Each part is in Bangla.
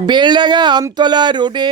বেলডাঙ্গা আমতলা রোডে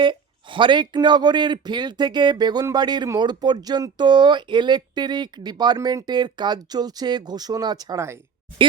হরেকনগরের ফিল্ড থেকে বেগুনবাড়ির মোড় পর্যন্ত ইলেকট্রিক ডিপার্টমেন্টের কাজ চলছে ঘোষণা ছাড়াই।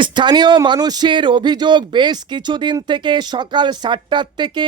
স্থানীয় মানুষের অভিযোগ, বেশ কিছুদিন থেকে সকাল সাতটার থেকে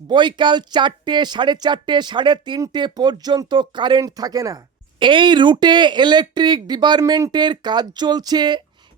বৈকাল চারটে, সাড়ে চারটে, সাড়ে তিনটে পর্যন্ত কারেন্ট থাকে না। এই রুটে ইলেকট্রিক ডিপার্টমেন্টের কাজ চলছে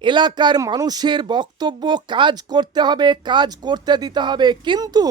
এলাকার মানুষের বক্তব্য, কাজ করতে হবে, কাজ করতে দিতে হবে। কিন্তু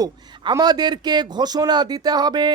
আমাদেরকে ঘোষণা দিতে হবে,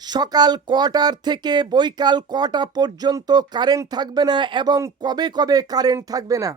সকাল কটার থেকে বৈকাল কটা পর্যন্ত কারেন্ট থাকবে না এবং কবে কবে কারেন্ট থাকবে না।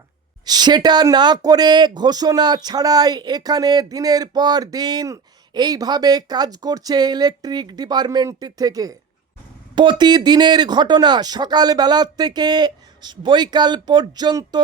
সেটা না করে ঘোষণা ছাড়াই এখানে দিনের পর দিন এইভাবে কাজ করছে ইলেকট্রিক ডিপার্টমেন্ট থেকে। প্রতিদিনের ঘটনা সকালবেলার থেকে বৈকাল পর্যন্ত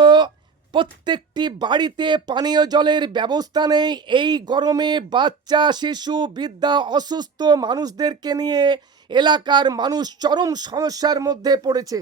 প্রত্যেকটি বাড়িতে পানীয় জলের ব্যবস্থা নেই। এই গরমে বাচ্চা, শিশু, বৃদ্ধা, অসুস্থ মানুষদেরকে নিয়ে এলাকার মানুষ চরম সমস্যার মধ্যে পড়েছে।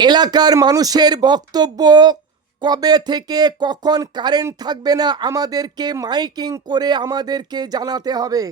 এলাকার মানুষের বক্তব্য, কবে থেকে কখন কারেন্ট থাকবে না আমাদেরকে মাইকিং করে আমাদেরকে জানাতে হবে।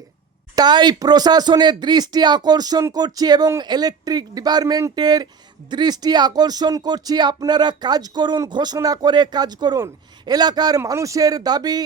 তাই প্রশাসনের দৃষ্টি আকর্ষণ করছি এবং ইলেকট্রিক ডিপার্টমেন্টের দৃষ্টি আকর্ষণ করছি। আপনারা কাজ করুন, ঘোষণা করে কাজ করুন। এলাকার মানুষের দাবি,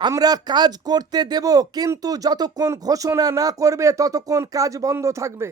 আমরা কাজ করতে দেব, কিন্তু যতক্ষণ ঘোষণা না করবে, ততক্ষণ কাজ বন্ধ থাকবে।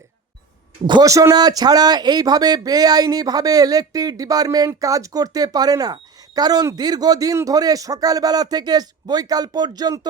ঘোষণা ছাড়া এইভাবে বেআইনিভাবে ইলেকট্রিক ডিপার্টমেন্ট কাজ করতে পারে না। কারণ দীর্ঘদিন ধরে সকালবেলা থেকে বৈকাল পর্যন্ত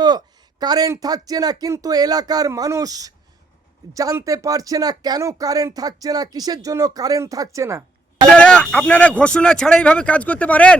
কারেন্ট থাকছে না কিন্তু এলাকার মানুষ জানতে পারছে না কেন কারেন্ট থাকছে না কিসের জন্য কারেন্ট থাকছে না। আপনারা আপনারা ঘোষণা ছাড়া এইভাবে কাজ করতে পারেন?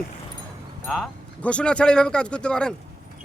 হ্যাঁ? ঘোষণা ছাড়া এইভাবে কাজ করতে পারেন?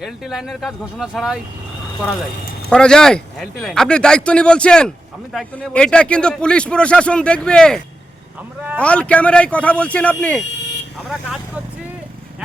এলটি লাইনের কাজ ঘোষণা ছাড়াই করা যায়। করা যায়? এলটি লাইন আপনি দায়িত্ব নিয়ে বলছেন? আমি দায়িত্ব নিয়ে এটা কিন্তু পুলিশ প্রশাসন দেখবে। আমরা অল ক্যামেরায় কথা বলছেন আপনি। আমরা কাজ করছি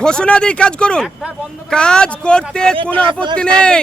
ঘোষণা দিয়ে কাজ করুন। কাজ করতে কোনো আপত্তি নেই।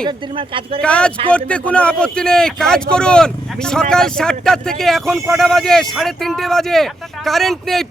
কাজ করতে কোনো আপত্তি নেই। কাজ করুন। সকাল সাতটার থেকে এখন কটা বাজে? সাড়ে তিনটে বাজে। কারেন্ট নেই।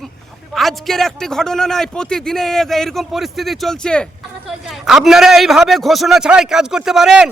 আজকের একটি ঘটনা নাই। প্রতিদিনে এরকম পরিস্থিতি চলছে। আপনারা এইভাবে ঘোষণা ছাড়াই কাজ করতে পারেন?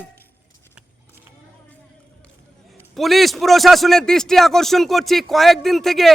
পুলিশ প্রশাসনের দৃষ্টি আকর্ষণ করছি কয়েকদিন থেকে।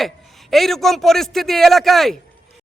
এইরকম পরিস্থিতি এলাকায়।